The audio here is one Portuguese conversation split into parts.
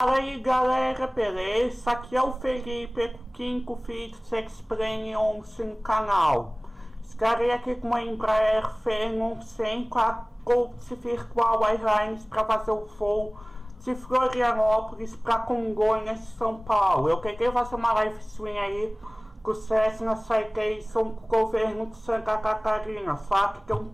Fala aí galera, beleza? Aqui é o Felipe, quinto vídeo do X-Plane 11 no canal. Estarei aqui com uma Embraer Phenom 100 com a Coach Virtual Airlines para fazer o voo de Florianópolis para Congonhas, São Paulo. Eu queria fazer uma live stream aí com o Cessna Citation com o governo de Santa Catarina, só que tem um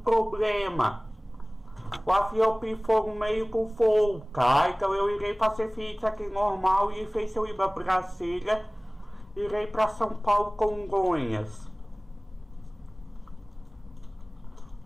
problema. O avião pifou no meio do voo, tá? Então eu irei fazer vídeo aqui normal e fez eu ir pra Brasília. Irei para São Paulo, Congonhas.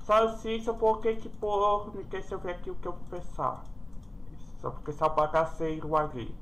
Salsicha, por que que por... Deixa eu ver aqui o que eu vou pensar. Só porque esse bagaceiro ali.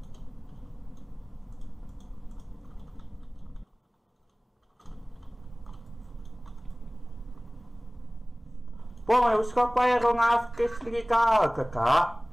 Bom, eu estou com a aeronave desligada, tá?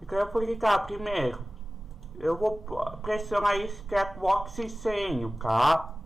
Então eu vou ligar primeiro. Eu vou pressionar esse que é o oxigênio, tá?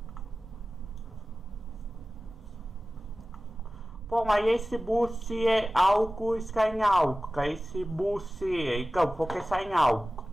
Bom, aí esse boost é álcool está em tá? esse boost, então, vou pensar em álcool.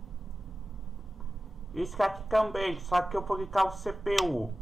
Isso aqui também, só que eu vou ligar o CPU.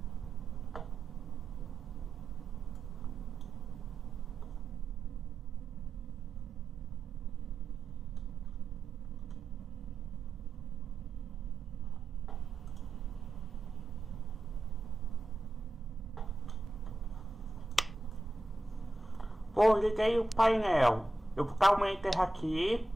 Bom, liguei o painel. Eu vou dar um enter aqui.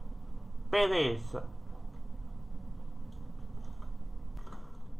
Beleza.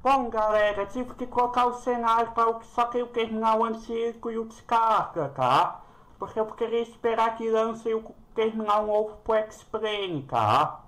Bom, galera, tive que colocar o cenário para o que só que o terminal antigo e o descarga, tá? Porque eu queria esperar que lance o terminal novo pro X-Plane, tá?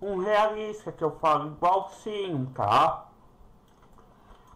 Um realista que eu falo igualzinho, tá?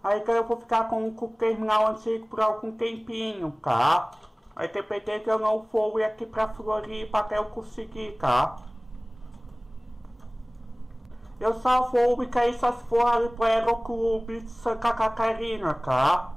Aí que eu vou ficar com o terminal antigo por algum tempinho, tá? Aí depender que eu não for aqui pra Floripa até eu conseguir, tá? Eu só vou cair só se for ali pro Aeroclube de Santa Catarina, tá?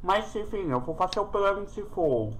Mas enfim, eu vou fazer o plano de voo.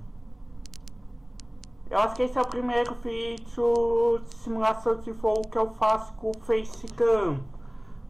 Eu acho que esse é o primeiro vídeo de simulação de voo que eu faço com o Facecam.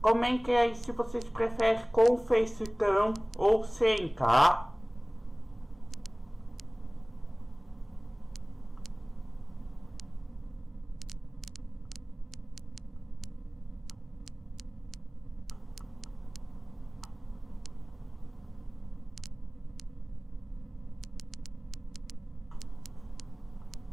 Comentem aí se vocês preferem com facecam ou sem, tá?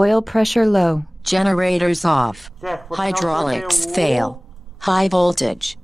Oil pressure low. Generators off. Jeff, Hydraulics fail. High voltage.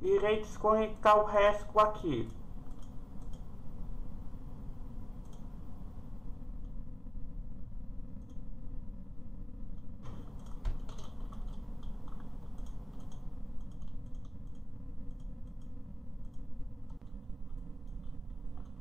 Irei desconectar o resto aqui.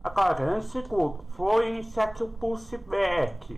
Agora, antes de tudo, vou iniciar aqui o pulse back.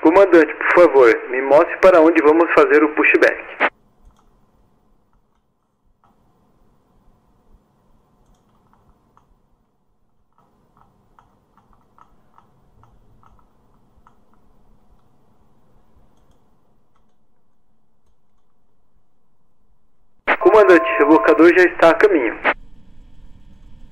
Comandante, por favor, me mostre para onde vamos fazer o pushback.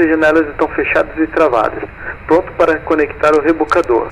e janelas estão fechadas e travadas, pronto para conectar o rebocador.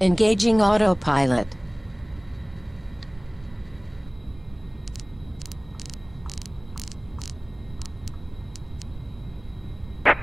Engaging autopilot.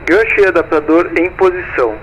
Gush adaptador em posição.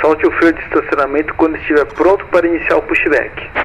Solte o freio de estacionamento quando estiver pronto para iniciar o pushback.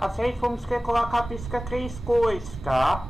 Assim, vamos querer colocar a pisca três cores, tá?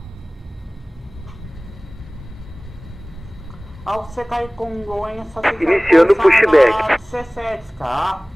Ao você cair com doença, você Iniciando o pushback. C7, tá?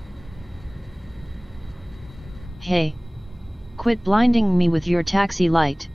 Hey. Quit blinding me with your taxi light.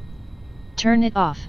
Turn it off.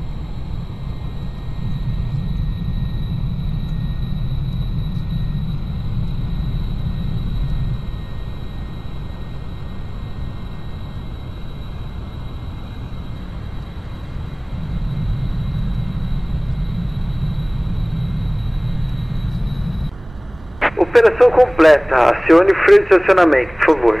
Operação completa. Acione o freio de estacionamento, por favor.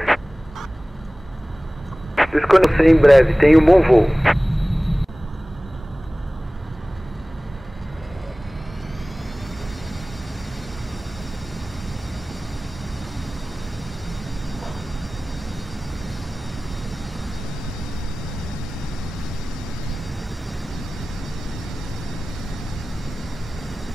Desconheça em breve. Tenha um bom voo.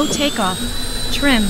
No takeoff. Trim.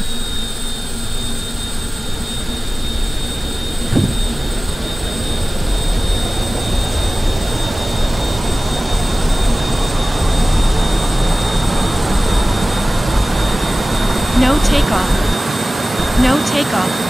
No takeoff. No takeoff.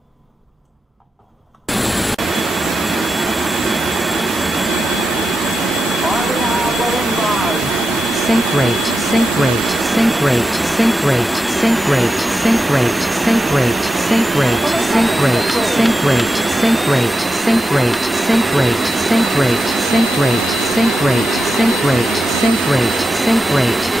Sync rate, sync rate, sync rate, sync rate, sync rate, sync rate, sync rate, sync rate, sync rate, sync rate, sync rate, sync rate, sync rate, sync rate, sync rate, sync rate, sync rate, sync rate, sync rate.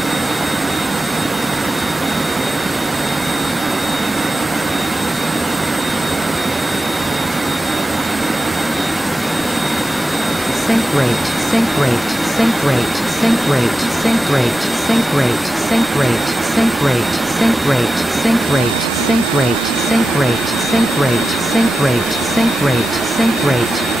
Sync rate, sync rate, sync rate, sync rate, sync rate, sync rate, sync rate, sync rate, sync rate, sync rate, sync rate, sync rate, sync rate, sync rate, sync rate. Sync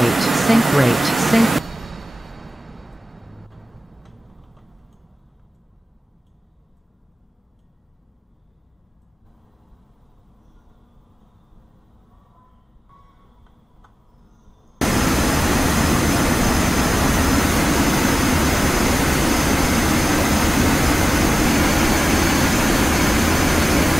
rate, sync rate, sync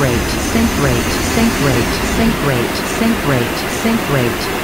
rate, sync rate, sync rate, sync rate, sync rate, sync rate.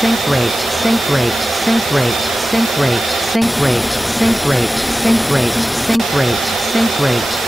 sync rate, sync rate, sync rate, sync rate, sync rate, sync rate, sync rate, sync rate, sync rate,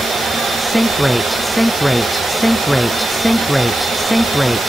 sync rate, sync rate, sync rate, sync rate, sync rate.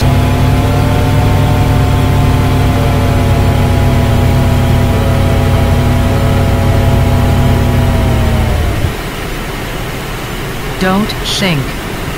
Don't sink.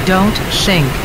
Don't sink.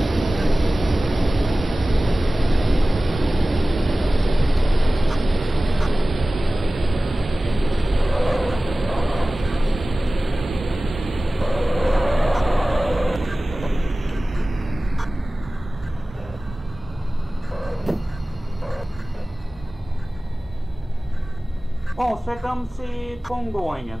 Chegamos em Congonhas.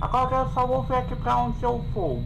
Agora eu só vou ver aqui pra onde eu vou.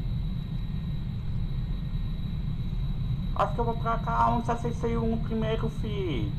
Acho que eu vou pra cá onde acessei um primeiro feed.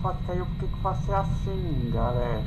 Só que aí eu ter que fazer assim, galera.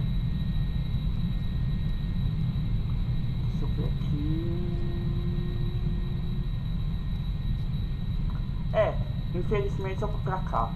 Deixa eu ver aqui. É, infelizmente eu vou pra cá.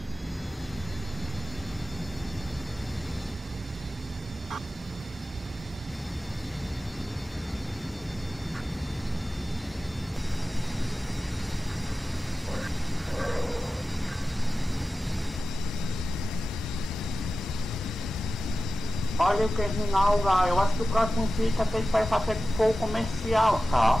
Olha o terminal lá, eu acho que o próximo vídeo até vai fazer que for comercial, tá?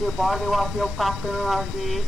E bora eu abrir o cartão ali.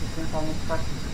Deixa eu tentar não ficar aqui.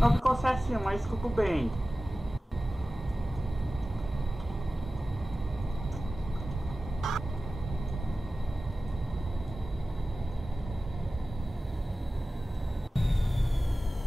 Não ficou escuto bem.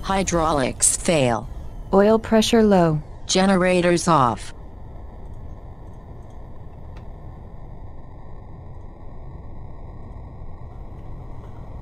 Hydraulics fail. Oil pressure low. Generators off.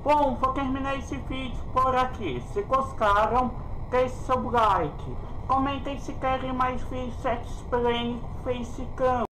Bom, vou terminar esse vídeo por aqui. Se gostaram, deixe seu like. Comentem se querem mais X-Plane Facecam.